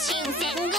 新鮮。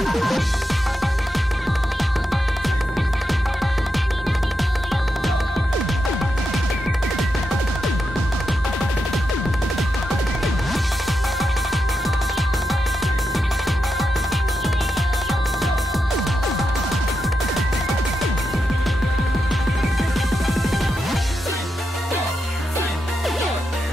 you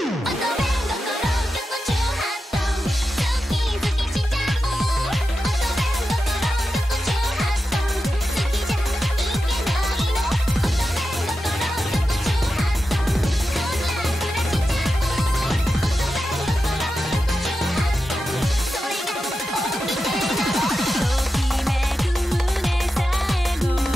What's up?